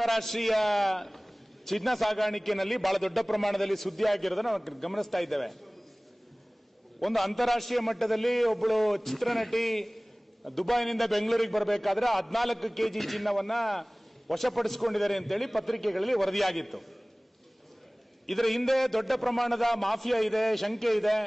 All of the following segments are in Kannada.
ಅಂತಾರಾಷ್ಟ್ರೀಯ ಚಿನ್ನ ಸಾಗಾಣಿಕೆನಲ್ಲಿ ಬಹಳ ದೊಡ್ಡ ಪ್ರಮಾಣದಲ್ಲಿ ಸುದ್ದಿ ಆಗಿರೋದನ್ನ ಗಮನಿಸ್ತಾ ಇದ್ದೇವೆ. ಒಂದು ಅಂತಾರಾಷ್ಟ್ರೀಯ ಮಟ್ಟದಲ್ಲಿ ಒಬ್ಬಳು ಚಿತ್ರನಟಿ ದುಬೈನಿಂದ ಬೆಂಗಳೂರಿಗೆ ಬರಬೇಕಾದ್ರೆ ಹದಿನಾಲ್ಕು ಕೆ ಜಿ ಚಿನ್ನವನ್ನ ವಶಪಡಿಸಿಕೊಂಡಿದ್ದಾರೆ ಅಂತೇಳಿ ಪತ್ರಿಕೆಗಳಲ್ಲಿ ವರದಿಯಾಗಿತ್ತು. ಇದರ ಹಿಂದೆ ದೊಡ್ಡ ಪ್ರಮಾಣದ ಮಾಫಿಯಾ ಇದೆ, ಶಂಕೆ ಇದೆ.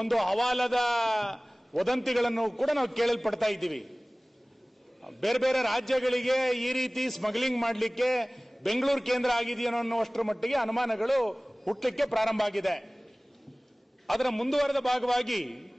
ಒಂದು ಹವಾಲದ ವದಂತಿಗಳನ್ನು ಕೂಡ ನಾವು ಕೇಳಲ್ಪಡ್ತಾ ಇದ್ದೀವಿ. ಬೇರೆ ಬೇರೆ ರಾಜ್ಯಗಳಿಗೆ ಈ ರೀತಿ ಸ್ಮಗ್ಲಿಂಗ್ ಮಾಡಲಿಕ್ಕೆ ಬೆಂಗಳೂರು ಕೇಂದ್ರ ಆಗಿದೆಯೋ ಅನ್ನುವಷ್ಟರ ಮಟ್ಟಿಗೆ ಅನುಮಾನಗಳು ಹುಟ್ಟಲಿಕ್ಕೆ ಪ್ರಾರಂಭ ಆಗಿದೆ. ಅದರ ಮುಂದುವರೆದ ಭಾಗವಾಗಿ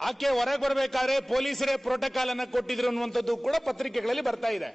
ಆಕೆ ಹೊರಗೆ ಬರಬೇಕಾದ್ರೆ ಪೊಲೀಸರೇ ಪ್ರೋಟೋಕಾಲ್ ಅನ್ನು ಕೊಟ್ಟಿದ್ರು ಅನ್ನುವಂಥದ್ದು ಕೂಡ ಪತ್ರಿಕೆಗಳಲ್ಲಿ ಬರ್ತಾ ಇದೆ.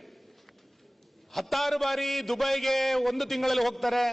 ಹತ್ತಾರು ಬಾರಿ ದುಬೈಗೆ ಒಂದು ತಿಂಗಳಲ್ಲಿ ಹೋಗ್ತಾರೆ.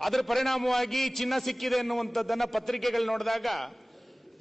ಅದರ ಪರಿಣಾಮವಾಗಿ ಚಿನ್ನ ಸಿಕ್ಕಿದೆ ಎನ್ನುವಂಥದ್ದನ್ನ ಪತ್ರಿಕೆಗಳು ನೋಡಿದಾಗ,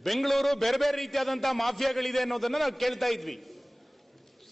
ಬೆಂಗಳೂರು ಬೇರೆ ಬೇರೆ ರೀತಿಯಾದಂತಹ ಮಾಫಿಯಾಗಳಿದೆ ಅನ್ನೋದನ್ನ ನಾವು ಕೇಳ್ತಾ ಇದ್ವಿ.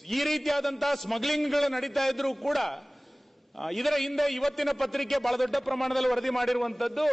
ಈ ರೀತಿಯಾದಂತಹ ಸ್ಮಗ್ಲಿಂಗ್ಗಳು ನಡೀತಾ ಇದ್ರೂ ಕೂಡ ಇದರ ಹಿಂದೆ ಇವತ್ತಿನ ಪತ್ರಿಕೆ ಬಹಳ ದೊಡ್ಡ ಪ್ರಮಾಣದಲ್ಲಿ ವರದಿ ಮಾಡಿರುವಂತದ್ದು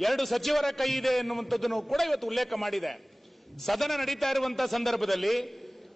ಎರಡು ಸಚಿವರ ಕೈ ಇದೆ ಎನ್ನುವಂಥದ್ದನ್ನು ಕೂಡ ಇವತ್ತು ಉಲ್ಲೇಖ ಮಾಡಿದೆ. ಸದನ ನಡೀತಾ ಇರುವಂತಹ ಸಂದರ್ಭದಲ್ಲಿ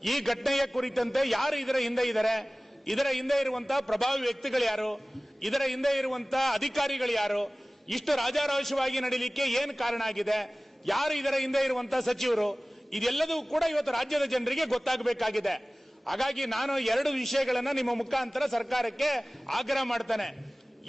ಈ ಘಟನೆಯ ಕುರಿತಂತೆ ಯಾರು ಇದರ ಹಿಂದೆ ಇದ್ದಾರೆ? ಇದರ ಹಿಂದೆ ಇರುವಂತಹ ಪ್ರಭಾವಿ ವ್ಯಕ್ತಿಗಳು ಯಾರು? ಇದರ ಹಿಂದೆ ಇರುವಂತಹ ಅಧಿಕಾರಿಗಳು ಯಾರು? ಇಷ್ಟು ರಾಜಾರೋಷವಾಗಿ ನಡೀಲಿಕ್ಕೆ ಏನು ಕಾರಣ ಆಗಿದೆ? ಯಾರು ಇದರ ಹಿಂದೆ ಇರುವಂತಹ ಸಚಿವರು? ಇದೆಲ್ಲದೂ ಕೂಡ ಇವತ್ತು ರಾಜ್ಯದ ಜನರಿಗೆ ಗೊತ್ತಾಗಬೇಕಾಗಿದೆ. ಹಾಗಾಗಿ ನಾನು ಎರಡು ವಿಷಯಗಳನ್ನ ನಿಮ್ಮ ಮುಖಾಂತರ ಸರ್ಕಾರಕ್ಕೆ ಆಗ್ರಹ ಮಾಡ್ತೇನೆ.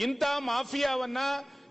ಇಂಥ ಮಾಫಿಯಾವನ್ನ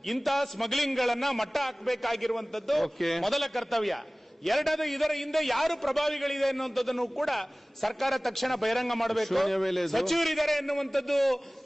ಇಂಥ ಸ್ಮಗ್ಲಿಂಗ್ ಗಳನ್ನ ಮಟ್ಟ ಹಾಕಬೇಕಾಗಿರುವಂತದ್ದು ಮೊದಲ ಕರ್ತವ್ಯ. ಎರಡದು ಇದರ ಹಿಂದೆ ಯಾರು ಪ್ರಭಾವಿಗಳಿದೆ ಅನ್ನುವಂಥದ್ದನ್ನು ಕೂಡ ಸರ್ಕಾರ ತಕ್ಷಣ ಬಹಿರಂಗ ಮಾಡಬೇಕು ಸಚಿವರಿದ್ದಾರೆ ಎನ್ನುವಂಥದ್ದು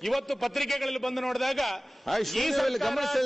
ಇವತ್ತು ಪತ್ರಿಕೆಗಳಲ್ಲಿ ಬಂದು ನೋಡಿದಾಗ ಈ.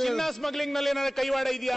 ಚಿನ್ನ ಸ್ಮಗ್ಲಿಂಗ್ನಲ್ಲಿ ಏನಾದ್ರು ಕೈವಾಡ ಇದೆಯಾ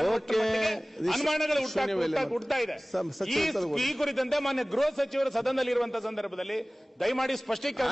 ಅನುಮಾನಗಳು ಹುಟ್ಟ ಇದೆ ಈ. ಕುರಿತಂತೆ ಮಾನ್ಯ ಗೃಹ ಸಚಿವರು ಸದನದಲ್ಲಿ ಇರುವಂತಹ ಸಂದರ್ಭದಲ್ಲಿ ದಯಮಾಡಿ ಸ್ಪಷ್ಟೀಕರಣ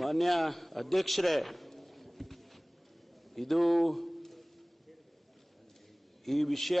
ಮಾನ್ಯ ಅಧ್ಯಕ್ಷರೇ ಇದು ಈ ವಿಷಯ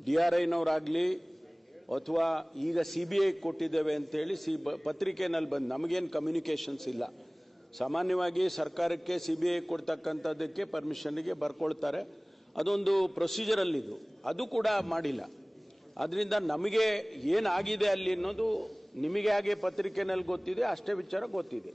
ಡಿ ಅಥವಾ ಈಗ ಸಿ ಬಿ ಐ ಕೊಟ್ಟಿದ್ದೇವೆ ಅಂತೇಳಿ ಸಿ ಬ ಪತ್ರಿಕೆನಲ್ಲಿ ಬಂದು ನಮಗೇನು ಕಮ್ಯುನಿಕೇಷನ್ಸ್ ಇಲ್ಲ. ಸಾಮಾನ್ಯವಾಗಿ ಸರ್ಕಾರಕ್ಕೆ ಸಿ ಬಿ ಐ ಕೊಡ್ತಕ್ಕಂಥದ್ದಕ್ಕೆ ಪರ್ಮಿಷನ್ಗೆ ಬರ್ಕೊಳ್ತಾರೆ. ಅದೊಂದು ಪ್ರೊಸೀಜರಲ್ಲಿದು ಅದು ಕೂಡ ಮಾಡಿಲ್ಲ. ಅದರಿಂದ ನಮಗೆ ಏನಾಗಿದೆ ಅಲ್ಲಿ ಅನ್ನೋದು ನಿಮಗೆ ಹಾಗೆ ಪತ್ರಿಕೆನಲ್ಲಿ ಗೊತ್ತಿದೆ, ಅಷ್ಟೇ ವಿಚಾರ ಗೊತ್ತಿದೆ.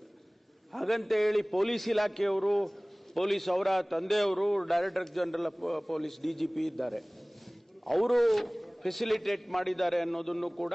ಹಾಗಂತ ಹೇಳಿ ಪೊಲೀಸ್ ಇಲಾಖೆಯವರು, ಪೊಲೀಸ್ ಅವರ ತಂದೆಯವರು director general police D G P ಇದ್ದಾರೆ. ಅವರು ಫೆಸಿಲಿಟೇಟ್ ಮಾಡಿದ್ದಾರೆ ಅನ್ನೋದನ್ನು ಕೂಡ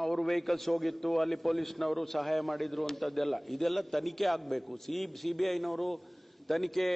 ಅವರು ವೆಹಿಕಲ್ಸ್ ಹೋಗಿತ್ತು, ಅಲ್ಲಿ ಪೊಲೀಸ್ನವರು ಸಹಾಯ ಮಾಡಿದ್ರು ಅಂತದ್ದೆಲ್ಲ. ಇದೆಲ್ಲ ತನಿಖೆ ಆಗಬೇಕು. ಸಿ ಸಿ ಬಿ ಐನವರು ತನಿಖೆ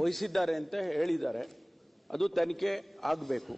ವಹಿಸಿದ್ದಾರೆ ಅಂತ ಹೇಳಿದ್ದಾರೆ. ಅದು ತನಿಖೆ ಆಗಬೇಕು.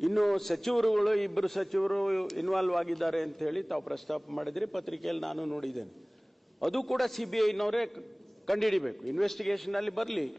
ಇನ್ನು ಸಚಿವರುಗಳು ಇಬ್ಬರು ಸಚಿವರು ಇನ್ವಾಲ್ವ್ ಆಗಿದ್ದಾರೆ ಅಂತ ಹೇಳಿ ತಾವು ಪ್ರಸ್ತಾಪ ಮಾಡಿದ್ರಿ. ಪತ್ರಿಕೆಯಲ್ಲಿ ನಾನು ನೋಡಿದ್ದೇನೆ. ಅದು ಕೂಡ ಸಿ ಬಿ ಐನವರೇ ಕಂಡುಹಿಡಿಬೇಕು ಇನ್ವೆಸ್ಟಿಗೇಷನ್ ಅಲ್ಲಿ ಬರಲಿ.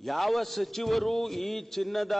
ಯಾವ ಸಚಿವರು ಈ ಚಿನ್ನದ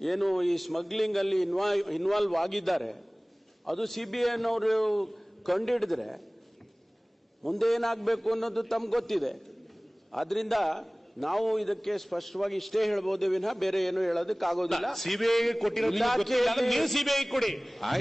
ಏನು ಈ ಸ್ಮಗ್ಲಿಂಗ್ ಅಲ್ಲಿ ಇನ್ವಾಲ್ವ್ ಇನ್ವಾಲ್ವ್ ಆಗಿದ್ದಾರೆ ಅದು ಸಿ ಬಿ ಐನವರು ಕಂಡುಹಿಡಿದ್ರೆ ಮುಂದೆ ಏನಾಗಬೇಕು ಅನ್ನೋದು ತಮ್ಗೆ ಗೊತ್ತಿದೆ. ಆದ್ರಿಂದ ನಾವು ಇದಕ್ಕೆ ಸ್ಪಷ್ಟವಾಗಿ ಇಷ್ಟೇ ಹೇಳ್ಬೋದು ವಿನಃ ಬೇರೆ ಏನು ಹೇಳೋದಕ್ಕಾಗೋದಿಲ್ಲ. ಸಿಬಿಐಗೆ ಕೊಟ್ಟಿರೋದು ಸಿಬಿಐ ಕೊಡಿ.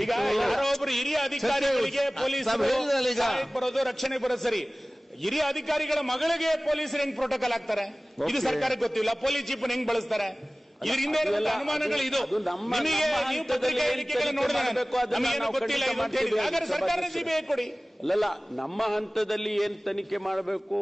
ಈಗ ಯಾರೋ ಒಬ್ರು ಹಿರಿಯ ಅಧಿಕಾರಿಗಳಿಗೆ ಪೊಲೀಸ್ ಬರೋದು ರಕ್ಷಣೆ ಬರೋದು ಸರಿ. ಹಿರಿಯ ಅಧಿಕಾರಿಗಳ ಮಗಳಿಗೆ ಪೊಲೀಸರು ಹೆಂಗ್ ಪ್ರೋಟೋಕಾಲ್ ಹಾಕ್ತಾರೆ. ಇದು. ಸರ್ಕಾರಕ್ಕೆ ಗೊತ್ತಿಲ್ಲ. ಪೊಲೀಸ್ ಚೀಫ್ ಹೆಂಗ್ ಬಳಸ್ತಾರೆ? ಇದರಿಂದ ಅನುಮಾನಗಳು ಇದು. ನಿಮಗೆ ನೀವು ಹಂತದಲ್ಲಿ ಪತ್ರಿಕಾ ಏನ್ ಹೇಳಿಕೆಗಳು ತನಿಖೆ ನೋಡಿದ್ರೆ ನಮಗೇನು ಗೊತ್ತಿಲ್ಲ ಇದು ಅಂತ ಹೇಳಿದ್ರೆ ಮಾಡ್ತೀವಿ ಹಾಗಾದ್ರೆ ಸರ್ಕಾರನೇ ಸಿಬಿಐ ಕೊಡಿ. ಅಲ್ಲಲ್ಲ ನಮ್ಮ ಹಂತದಲ್ಲಿ ಏನ್ ತನಿಖೆ ಮಾಡಬೇಕು?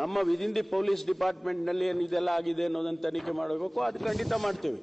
ನಮ್ಮ ವಿದಿನ್ ದಿ ಪೊಲೀಸ್ ಡಿಪಾರ್ಟ್ಮೆಂಟ್ನಲ್ಲಿ ಏನ್ ಇದೆಲ್ಲ ಆಗಿದೆ ಅನ್ನೋದನ್ನ ತನಿಖೆ ಮಾಡಬೇಕು. ಅದು ಖಂಡಿತ ಮಾಡ್ತೀವಿ.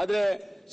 ಆದ್ರೆ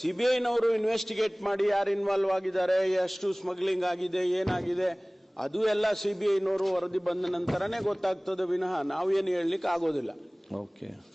ಸಿಬಿಐನವರು ಇನ್ವೆಸ್ಟಿಗೇಟ್ ಮಾಡಿ ಯಾರು ಇನ್ವಾಲ್ವ್ ಆಗಿದ್ದಾರೆ ಎಷ್ಟು ಸ್ಮಗ್ಲಿಂಗ್ ಆಗಿದೆ ಏನಾಗಿದೆ ಅದು ಎಲ್ಲ ಸಿಬಿಐನವರು ವರದಿ ಬಂದ ನಂತರನೇ ಗೊತ್ತಾಗ್ತದೆ ವಿನಃ ನಾವೇನು ಹೇಳಲಿಕ್ಕೆ ಆಗೋದಿಲ್ಲ. ಓಕೆ.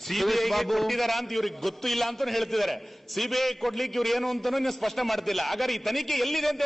ಸಿಬಿಐ ಕೊಟ್ಟಿದಾರ ಅಂತ ಇವ್ರಿಗೆ ಗೊತ್ತು ಇಲ್ಲ ಅಂತ ಹೇಳ್ತಿದ್ದಾರೆ ಸಿಬಿಐ ಕೊಡ್ಲಿಕ್ಕೆ ಇವ್ರು ಏನು ಅಂತ ನೀವು ಸ್ಪಷ್ಟ ಮಾಡ್ತಿಲ್ಲ. ಹಾಗಾದ್ರೆ ಈ ತನಿಖೆ ಎಲ್ಲಿದೆ ಅಂತ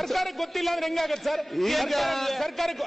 ಸರ್ಕಾರಕ್ಕೆ ಗೊತ್ತಿಲ್ಲ ಅಂದ್ರೆ ಹೆಂಗಾಗತ್ತೆ ಸರ್? ಸರ್ಕಾರಕ್ಕೆ?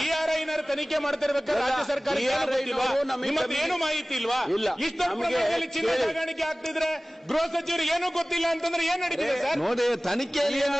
ಡಿಆರ್ಐ ತನಿಖೆ ಮಾಡ್ತಿರ್ಬೇಕಾದ್ರೆ ರಾಜ್ಯ ಸರ್ಕಾರ ಏನು ಮಾಹಿತಿ ಇಲ್ವಾ. ಇಷ್ಟೊಂದು ಚಿನ್ನ ಸಾಗಾಣಿಕೆ ಆಗ್ತಿದ್ರೆ ಗೃಹ ಸಚಿವರಿಗೆ ಏನೂ ಗೊತ್ತಿಲ್ಲ ಅಂತಂದ್ರೆ ಏನ್ ನಡೀತಿದೆ ಸರ್? ನೋಡಿ ತನಿಖೆಯಲ್ಲಿ ಏನು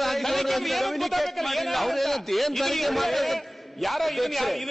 ಯಾರೋ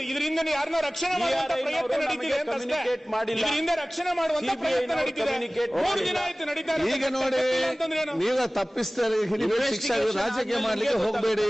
ಇದರಿಂದ ಯಾರನ್ನ ರಕ್ಷಣೆ ಮಾಡುವಂತ ಪ್ರಯತ್ನ ನವರು ನಡೀತಿದೆ ಅಂತ ಅಷ್ಟೇ. ಮಾಡಿಲ್ಲ. ಇದರಿಂದ ರಕ್ಷಣೆ ಮಾಡುವಂತ ಪ್ರಯತ್ನ ನವರು ನಡೀತಿದೆ ಮೂರು ಮಾಡಿಲ್ಲ. ದಿನ ಆಯ್ತು ನಡೀತಾ ಈಗ ನೋಡಿ? ನೀವು ತಪ್ಪಿಸ್ತಾರೆ. ರಾಜಕೀಯ ಮಾಡ್ಲಿಕ್ಕೆ ಹೋಗಬೇಡಿ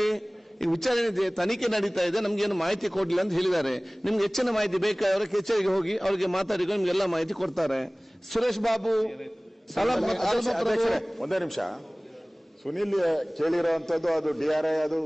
ಈ ವಿಚಾರಣೆ ಇದೆ, ತನಿಖೆ ನಡೀತಾ ಇದೆ ನಮ್ಗೆ ಏನು ಮಾಹಿತಿ ಕೊಡ್ಲಿಲ್ಲ ಅಂತ ಹೇಳಿದ್ದಾರೆ ನಿಮ್ಗೆ ಹೆಚ್ಚಿನ ಮಾಹಿತಿ ಬೇಕಾದ್ರೆ ಕಚೇರಿಗೆ ಹೋಗಿ ಅವ್ರಿಗೆ ಮಾತಾಡಿಕೊಂಡು ನಿಮ್ಗೆ ಎಲ್ಲ ಮಾಹಿತಿ ಕೊಡ್ತಾರೆ ಸುರೇಶ್ ಬಾಬು ಒಂದೇ ನಿಮಿಷ ಸುನಿಲ್ ಕೇಳಿರೋ ಅಂತದ್ದು ಅದು ಡಿ ಆರ್ ಐ ಅದು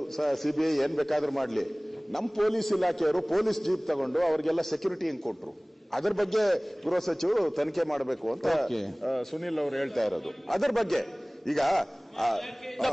ಸಿಬಿಐ ಏನ್ ಬೇಕಾದ್ರೂ ಮಾಡ್ಲಿ ನಮ್ ಪೊಲೀಸ್ ಇಲಾಖೆಯವರು ಪೊಲೀಸ್ ಜೀಪ್ ತಗೊಂಡು ಅವ್ರಿಗೆಲ್ಲ ಸೆಕ್ಯೂರಿಟಿ ಹೆಂಗ್ ಕೊಟ್ರು. ಅದ್ರ ಬಗ್ಗೆ ಗೃಹ ಸಚಿವರು ತನಿಖೆ ಮಾಡಬೇಕು ಅಂತ ಆ, ಸುನಿಲ್ ಅವರು ಹೇಳ್ತಾ ಇರೋದು. ಅದ್ರ ಬಗ್ಗೆ ಈಗ ಆ,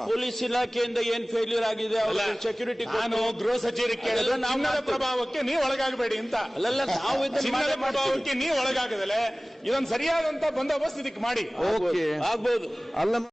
ಪೊಲೀಸ್ ಇಲಾಖೆಯಿಂದ ಏನ್ ಫೇಲ್ಯೂರ್ ಆಗಿದೆ? ಅಲ್ಲ, ಸೆಕ್ಯೂರಿಟಿ ನಾನು ಗೃಹ ಸಚಿವರಿಗೆ ಕೇಳಿದ್ರೆ ಅದೆಲ್ಲ ನಾವು ಚಿನ್ನದ ಮಾಡ್ತೀವಿ. ಪ್ರಭಾವಕ್ಕೆ ನೀವು ಒಳಗಾಗಬೇಡಿ ಅಂತ. ಅಲ್ಲಲ್ಲ ನಾವು ಇದನ್ನ ಚಿನ್ನದ ಮಾಡೇ ಪ್ರಭಾವಕ್ಕೆ ನೀವು ಒಳಗಾಗದಲೆ ಇದೊಂದು ಸರಿಯಾದಂತ ಬಂದೋಬಸ್ತ್ ಇದಕ್ಕೆ ಮಾಡಿ. ಓಕೆ ಆಗ್ಬೋದು. ಅಲ್ಲ